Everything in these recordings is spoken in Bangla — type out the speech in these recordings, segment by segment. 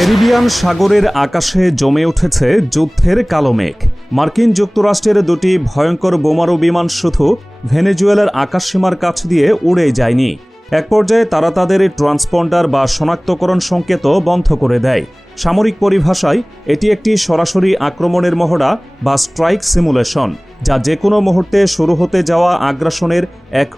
ক্যারিবিয়ান সাগরের আকাশে জমে উঠেছে যুদ্ধের কালো মেঘ। মার্কিন যুক্তরাষ্ট্রের দুটি ভয়ঙ্কর বোমারু বিমান শুধু ভেনেজুয়েলার আকাশসীমার কাছ দিয়ে উড়ে যায়নি। এক পর্যায়ে তারা তাদের ট্রান্সপন্ডার বা শনাক্তকরণ সংকেত বন্ধ করে দেয়। সামরিক পরিভাষায়, এটি একটি সরাসরি আক্রমণের মহড়া বা স্ট্রাইক সিমুলেশন, যা যে কোনো মুহূর্তে শুরু হতে যাওয়া আগ্রাসনের এক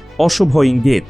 অশুভ ইঙ্গিত।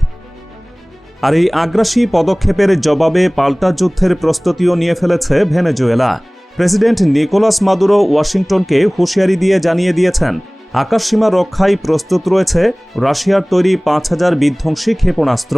আর এই আগ্রাসী পদক্ষেপের জবাবে পাল্টা যুদ্ধের প্রস্তুতিও নিয়ে ফেলেছে ভেনেজুয়েলা। প্রেসিডেন্ট নিকোলাস মাদুরো ওয়াশিংটনকে হুঁশিয়ারি দিয়ে জানিয়ে দিয়েছেন, আকাশসীমা রক্ষায় প্রস্তুত রয়েছে রাশিয়ার তৈরি পাঁচ হাজার বিধ্বংসী ক্ষেপণাস্ত্র।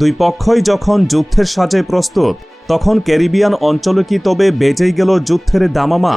দুই পক্ষই যখন যুদ্ধের সাজে প্রস্তুত, তখন ক্যারিবিয়ান অঞ্চলে কি তবে বেজেই গেল যুদ্ধের দামামা?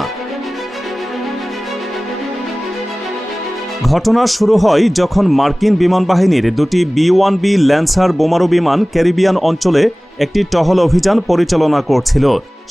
ঘটনা শুরু হয় যখন মার্কিন বিমান বাহিনীর দুটি বি ওয়ান বি ল্যান্সার বোমারু বিমান ক্যারিবিয়ান অঞ্চলে একটি টহল অভিযান পরিচালনা করছিল।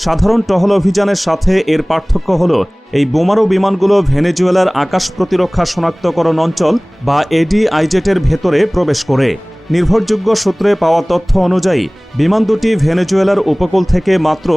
সাধারণ টহল অভিযানের সাথে এর পার্থক্য হল, এই বোমারু বিমানগুলো ভেনেজুয়েলার আকাশ প্রতিরক্ষা শনাক্তকরণ অঞ্চল বা এডি আইজেটের ভেতরে প্রবেশ করে। নির্ভরযোগ্য সূত্রে পাওয়া তথ্য অনুযায়ী, বিমান দুটি ভেনেজুয়েলার উপকূল থেকে মাত্র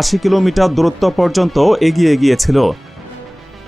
আশি কিলোমিটার দূরত্ব পর্যন্ত এগিয়ে গিয়েছিল।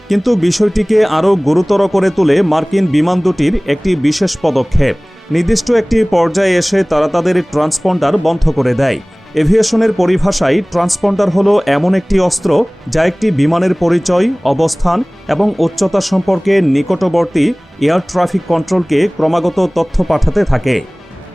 কিন্তু বিষয়টিকে আরও গুরুতর করে তোলে মার্কিন বিমান দুটির একটি বিশেষ পদক্ষেপ। নির্দিষ্ট একটি পর্যায়ে এসে তারা তাদের ট্রান্সপন্ডার বন্ধ করে দেয়। এভিয়েশনের পরিভাষায়, ট্রান্সপন্ডার হলো এমন একটি অস্ত্র যা একটি বিমানের পরিচয়, অবস্থান এবং উচ্চতা সম্পর্কে নিকটবর্তী এয়ার ট্রাফিক কন্ট্রোলকে ক্রমাগত তথ্য পাঠাতে থাকে।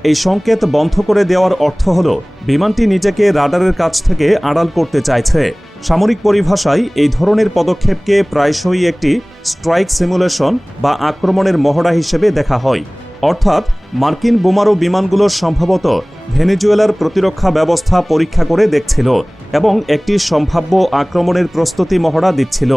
এই সংকেত বন্ধ করে দেওয়ার অর্থ হল, বিমানটি নিজেকে রাডারের কাছ থেকে আড়াল করতে চাইছে। সামরিক পরিভাষায়, এই ধরনের পদক্ষেপকে প্রায়শই একটি স্ট্রাইক সিমুলেশন বা আক্রমণের মহড়া হিসেবে দেখা হয়। অর্থাৎ, মার্কিন বোমারু বিমানগুলো সম্ভবত ভেনেজুয়েলার প্রতিরক্ষা ব্যবস্থা পরীক্ষা করে দেখছিল এবং একটি সম্ভাব্য আক্রমণের প্রস্তুতি মহড়া দিচ্ছিল।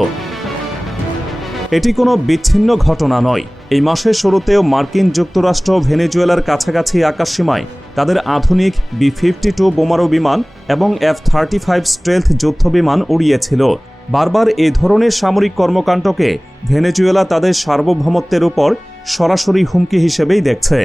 এটি কোনো বিচ্ছিন্ন ঘটনা নয়। এই মাসের শুরুতেও মার্কিন যুক্তরাষ্ট্র ভেনেজুয়েলার কাছাকাছি আকাশসীমায় তাদের আধুনিক বি ফিফটি টু বোমারো বিমান এবং এফ থার্টি ফাইভ স্ট্রেলথ যুদ্ধ বিমান উড়িয়েছিল। বারবার এ ধরনের সামরিক কর্মকাণ্ডকে ভেনেজুয়েলা তাদের সার্বভৌমত্বের উপর সরাসরি হুমকি হিসেবেই দেখছে।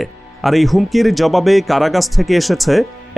আর এই হুমকির জবাবে কারাগাছ থেকে এসেছে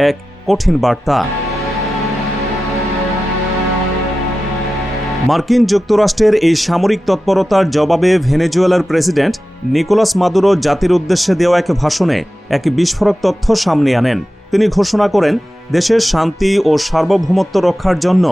এক কঠিন বার্তা। মার্কিন যুক্তরাষ্ট্রের এই সামরিক তৎপরতার জবাবে ভেনেজুয়েলার প্রেসিডেন্ট নিকোলাস মাদুরো জাতির উদ্দেশ্যে দেওয়া এক ভাষণে এক বিস্ফোরক তথ্য সামনে আনেন। তিনি ঘোষণা করেন, দেশের শান্তি ও সার্বভৌমত্ব রক্ষার জন্য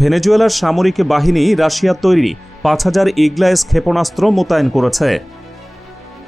ভেনেজুয়েলার সামরিক বাহিনী রাশিয়ার তৈরি পাঁচ হাজার ইগলায়েস ক্ষেপণাস্ত্র মোতায়েন করেছে।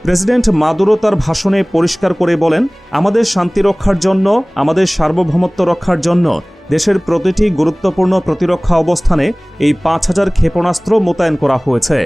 প্রেসিডেন্ট মাদুরো তার ভাষণে পরিষ্কার করে বলেন, আমাদের শান্তি রক্ষার জন্য, আমাদের সার্বভৌমত্ব রক্ষার জন্য দেশের প্রতিটি গুরুত্বপূর্ণ প্রতিরক্ষা অবস্থানে এই পাঁচ হাজার ক্ষেপণাস্ত্র মোতায়েন করা হয়েছে।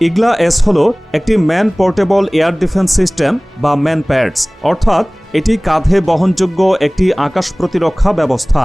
ইগলা এস হল একটি man portable air defence system বা ম্যান প্যাডস, অর্থাৎ এটি কাঁধে বহনযোগ্য একটি আকাশ প্রতিরক্ষা ব্যবস্থা,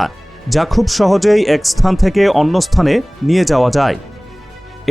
যা খুব সহজেই এক স্থান থেকে অন্য স্থানে নিয়ে যাওয়া যায়।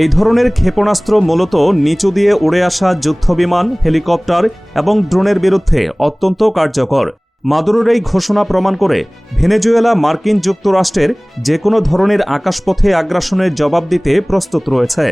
এই ধরনের ক্ষেপণাস্ত্র মূলত নিচু দিয়ে উড়ে আসা যুদ্ধবিমান, হেলিকপ্টার এবং ড্রোনের বিরুদ্ধে অত্যন্ত কার্যকর। মাদুরোর এই ঘোষণা প্রমাণ করে ভেনেজুয়েলা মার্কিন যুক্তরাষ্ট্রের যে কোনো ধরনের আকাশপথে আগ্রাসনের জবাব দিতে প্রস্তুত রয়েছে।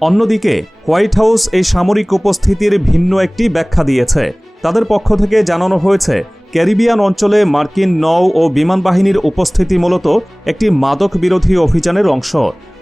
অন্যদিকে, হোয়াইট হাউস এই সামরিক উপস্থিতির ভিন্ন একটি ব্যাখ্যা দিয়েছে। তাদের পক্ষ থেকে জানানো হয়েছে, ক্যারিবিয়ান অঞ্চলে মার্কিন নৌ ও বিমান বাহিনীর উপস্থিতি মূলত একটি মাদক বিরোধী অভিযানের অংশ।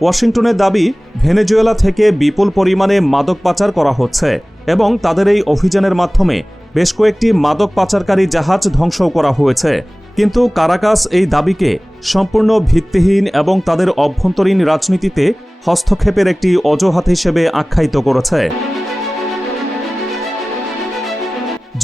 ওয়াশিংটনের দাবি, ভেনেজুয়েলা থেকে বিপুল পরিমাণে মাদক পাচার করা হচ্ছে এবং তাদের এই অভিযানের মাধ্যমে বেশ কয়েকটি মাদক পাচারকারী জাহাজ ধ্বংসও করা হয়েছে। কিন্তু কারাকাস এই দাবিকে সম্পূর্ণ ভিত্তিহীন এবং তাদের অভ্যন্তরীণ রাজনীতিতে হস্তক্ষেপের একটি অজুহাত হিসেবে আখ্যায়িত করেছে।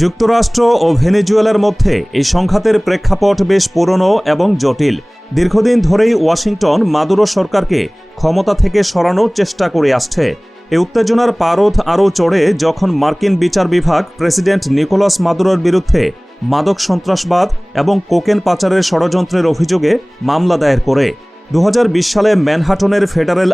যুক্তরাষ্ট্র ও ভেনেজুয়েলার মধ্যে এই সংঘাতের প্রেক্ষাপট বেশ পুরনো এবং জটিল। দীর্ঘদিন ধরেই ওয়াশিংটন মাদুরো সরকারকে ক্ষমতা থেকে সরানোর চেষ্টা করে আসছে। এই উত্তেজনার পারদ আরও চড়ে যখন মার্কিন বিচার বিভাগ প্রেসিডেন্ট নিকোলাস মাদুরোর বিরুদ্ধে মাদক সন্ত্রাসবাদ এবং কোকেন পাচারের ষড়যন্ত্রের অভিযোগে মামলা দায়ের করে। দু হাজার বিশ সালে ম্যানহাটনের ফেডারেল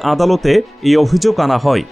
আদালতে এই অভিযোগ আনা হয়।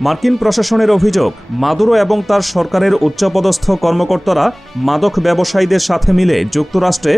মার্কিন প্রশাসনের অভিযোগ, মাদুরো এবং তার সরকারের উচ্চপদস্থ কর্মকর্তারা মাদক ব্যবসায়ীদের সাথে মিলে যুক্তরাষ্ট্রে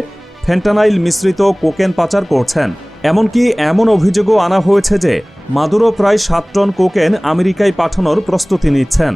ফেন্টানাইল মিশ্রিত কোকেন পাচার করছেন। এমনকি এমন অভিযোগও আনা হয়েছে যে মাদুরো প্রায় সাত টন কোকেন আমেরিকায় পাঠানোর প্রস্তুতি নিচ্ছেন।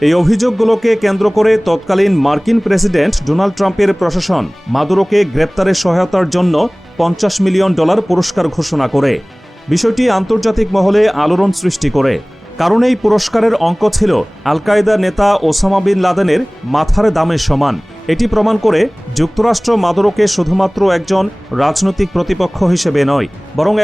এই অভিযোগগুলোকে কেন্দ্র করে তৎকালীন মার্কিন প্রেসিডেন্ট ডোনাল্ড ট্রাম্পের প্রশাসন মাদুরোকে গ্রেপ্তারের সহায়তার জন্য পঞ্চাশ মিলিয়ন ডলার পুরস্কার ঘোষণা করে। বিষয়টি আন্তর্জাতিক মহলে আলোড়ন সৃষ্টি করে। কারণ এই পুরস্কারের অঙ্ক ছিল আল কায়দা নেতা ওসামা বিন লাদেনের মাথার দামের সমান। এটি প্রমাণ করে যুক্তরাষ্ট্র মাদুরোকে শুধুমাত্র একজন রাজনৈতিক প্রতিপক্ষ হিসেবে নয়, বরং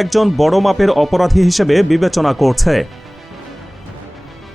একজন বড় মাপের অপরাধী হিসেবে বিবেচনা করছে।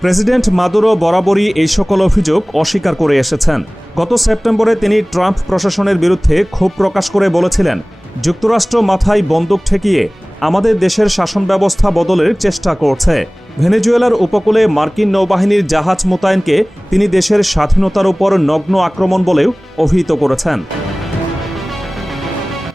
প্রেসিডেন্ট মাদুরো বরাবরই এই সকল অভিযোগ অস্বীকার করে এসেছেন। গত সেপ্টেম্বরে তিনি ট্রাম্প প্রশাসনের বিরুদ্ধে ক্ষোভ প্রকাশ করে বলেছিলেন, যুক্তরাষ্ট্র মাথায় বন্দুক ঠেকিয়ে আমাদের দেশের শাসন ব্যবস্থা বদলের চেষ্টা করছে। ভেনেজুয়েলার উপকূলে মার্কিন নৌবাহিনীর জাহাজ মোতায়েনকে তিনি দেশের স্বাধীনতার উপর নগ্ন আক্রমণ বলেও অভিহিত করেছেন।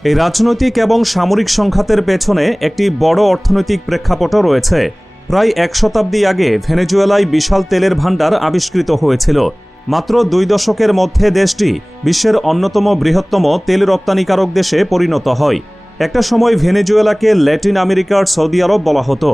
এই রাজনৈতিক এবং সামরিক সংঘাতের পেছনে একটি বড় অর্থনৈতিক প্রেক্ষাপটও রয়েছে। প্রায় এক শতাব্দী আগে ভেনেজুয়েলায় বিশাল তেলের ভাণ্ডার আবিষ্কৃত হয়েছিল। মাত্র দুই দশকের মধ্যে দেশটি বিশ্বের অন্যতম বৃহত্তম তেল রপ্তানিকারক দেশে পরিণত হয়। একটা সময় ভেনেজুয়েলাকে ল্যাটিন আমেরিকার সৌদি আরব বলা হতো,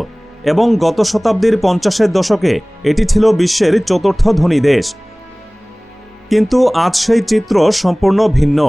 এবং গত শতাব্দীর পঞ্চাশের দশকে এটি ছিল বিশ্বের চতুর্থ ধনী দেশ। কিন্তু আজ সেই চিত্র সম্পূর্ণ ভিন্ন।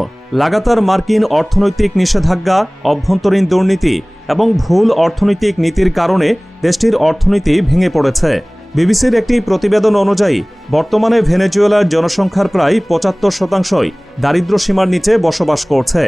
লাগাতার মার্কিন অর্থনৈতিক নিষেধাজ্ঞা, অভ্যন্তরীণ দুর্নীতি এবং ভুল অর্থনৈতিক নীতির কারণে দেশটির অর্থনীতি ভেঙে পড়েছে। বিবিসির একটি প্রতিবেদন অনুযায়ী, বর্তমানে ভেনেজুয়েলার জনসংখ্যার প্রায় পঁচাত্তর শতাংশই দারিদ্র সীমার নিচে বসবাস করছে।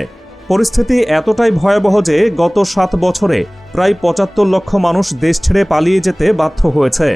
পরিস্থিতি এতটাই ভয়াবহ যে গত সাত বছরে প্রায় পঁচাত্তর লক্ষ মানুষ দেশ ছেড়ে পালিয়ে যেতে বাধ্য হয়েছে।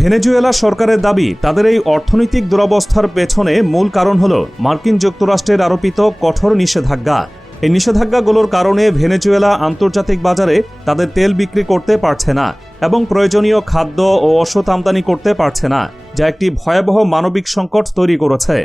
ভেনেজুয়েলা সরকারের দাবি, তাদের এই অর্থনৈতিক দুরবস্থার পেছনে মূল কারণ হল মার্কিন যুক্তরাষ্ট্রের আরোপিত কঠোর নিষেধাজ্ঞা। এই নিষেধাজ্ঞাগুলোর কারণে ভেনেজুয়েলা আন্তর্জাতিক বাজারে তাদের তেল বিক্রি করতে পারছে না এবং প্রয়োজনীয় খাদ্য ও ওষুধ আমদানি করতে পারছে না, যা একটি ভয়াবহ মানবিক সংকট তৈরি করেছে।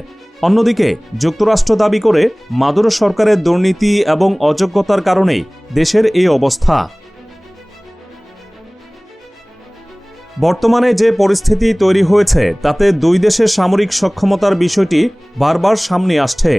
অন্যদিকে, যুক্তরাষ্ট্র দাবি করে মাদুরো সরকারের দুর্নীতি এবং অযোগ্যতার কারণেই দেশের এই অবস্থা। বর্তমানে যে পরিস্থিতি তৈরি হয়েছে, তাতে দুই দেশের সামরিক সক্ষমতার বিষয়টি বারবার সামনে আসছে।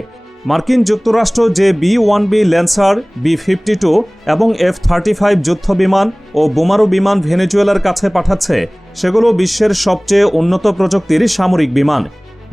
মার্কিন যুক্তরাষ্ট্র যে B one B Lancer, B fifty two এবং এফ থার্টি ফাইভ যুদ্ধ বিমান ও বোমারু বিমান ভেনেজুয়েলার কাছে পাঠাচ্ছে, সেগুলো বিশ্বের সবচেয়ে উন্নত প্রযুক্তির সামরিক বিমান।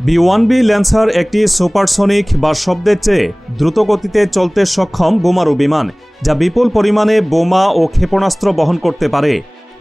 বি ওয়ান বি ল্যান্সার একটি সুপারসনিক বা শব্দের চেয়ে দ্রুত গতিতে চলতে সক্ষম বোমারু বিমান, যা বিপুল পরিমাণে বোমা ও ক্ষেপণাস্ত্র বহন করতে পারে।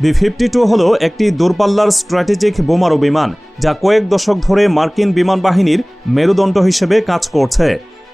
বি ফিফটি টু হল একটি দূরপাল্লার স্ট্র্যাটেজিক বোমারু বিমান, যা কয়েক দশক ধরে মার্কিন বিমান বাহিনীর মেরুদণ্ড হিসেবে কাজ করছে।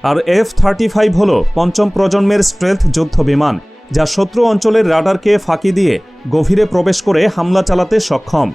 আর এফ থার্টি ফাইভ হল পঞ্চম প্রজন্মের স্ট্রেলথ যুদ্ধ বিমান, যা শত্রু অঞ্চলের রাডারকে ফাঁকি দিয়ে গভীরে প্রবেশ করে হামলা চালাতে সক্ষম।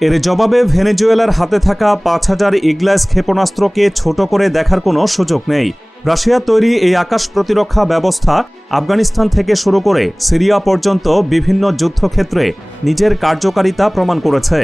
এর জবাবে ভেনেজুয়েলার হাতে থাকা পাঁচ হাজার ইগলাস ক্ষেপণাস্ত্রকে ছোট করে দেখার কোনো সুযোগ নেই। রাশিয়া তৈরি এই আকাশ প্রতিরক্ষা ব্যবস্থা আফগানিস্তান থেকে শুরু করে সিরিয়া পর্যন্ত বিভিন্ন যুদ্ধক্ষেত্রে নিজের কার্যকারিতা প্রমাণ করেছে।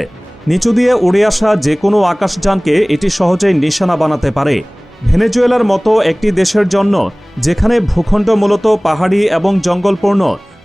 নিচু দিয়ে উড়ে আসা যে কোনো আকাশযানকে এটি সহজেই নিশানা বানাতে পারে। ভেনেজুয়েলার মতো একটি দেশের জন্য যেখানে ভূখণ্ড মূলত পাহাড়ি এবং জঙ্গলপূর্ণ,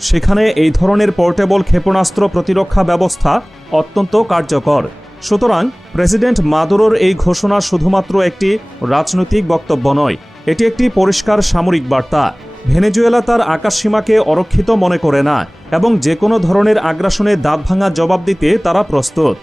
সেখানে এই ধরনের পোর্টেবল ক্ষেপণাস্ত্র প্রতিরক্ষা ব্যবস্থা অত্যন্ত কার্যকর। সুতরাং প্রেসিডেন্ট মাদুরোর এই ঘোষণা শুধুমাত্র একটি রাজনৈতিক বক্তব্য নয়, এটি একটি পরিষ্কার সামরিক বার্তা। ভেনেজুয়েলা তার আকাশসীমাকে অরক্ষিত মনে করে না এবং যে কোনো ধরনের আগ্রাসনে দাঁত ভাঙা জবাব দিতে তারা প্রস্তুত।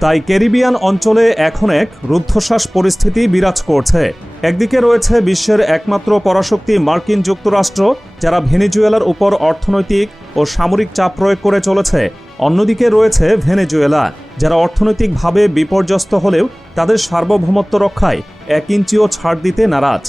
তাই ক্যারিবিয়ান অঞ্চলে এখন এক রুদ্ধশ্বাস পরিস্থিতি বিরাজ করছে। একদিকে রয়েছে বিশ্বের একমাত্র পরাশক্তি মার্কিন যুক্তরাষ্ট্র, যারা ভেনেজুয়েলার উপর অর্থনৈতিক ও সামরিক চাপ প্রয়োগ করে চলেছে। অন্যদিকে রয়েছে ভেনেজুয়েলা, যারা অর্থনৈতিকভাবে বিপর্যস্ত হলেও তাদের সার্বভৌমত্ব রক্ষায় এক ইঞ্চিও ছাড় দিতে নারাজ।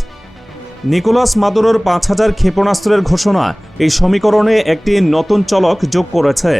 নিকোলাস মাদুরোর পাঁচ হাজার ক্ষেপণাস্ত্রের ঘোষণা এই সমীকরণে একটি নতুন চলক যোগ করেছে।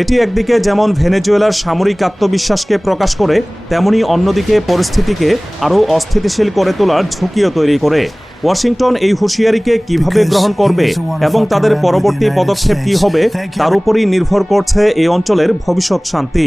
এটি একদিকে যেমন ভেনেজুয়েলার সামরিক আত্মবিশ্বাসকে প্রকাশ করে তেমনি অন্যদিকে পরিস্থিতিকে আরও অস্থিতিশীল করে তোলার ঝুঁকিও তৈরি করে। ওয়াশিংটন এই হুঁশিয়ারিকে কীভাবে গ্রহণ করবে এবং তাদের পরবর্তী পদক্ষেপ কী হবে তার উপরই নির্ভর করছে এই অঞ্চলের ভবিষ্যৎ শান্তি।